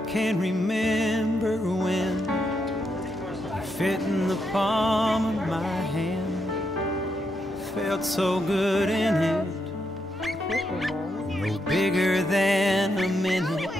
can remember when you fit in the palm of my hand. Felt so good in it, no bigger than a minute.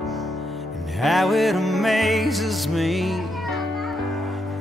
And how it amazes me,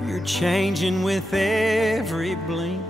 you're changing with every blink,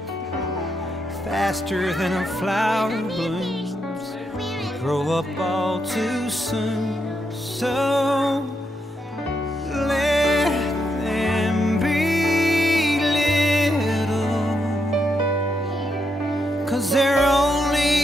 faster than a flower blooms grow up all too soon. So Cause they're only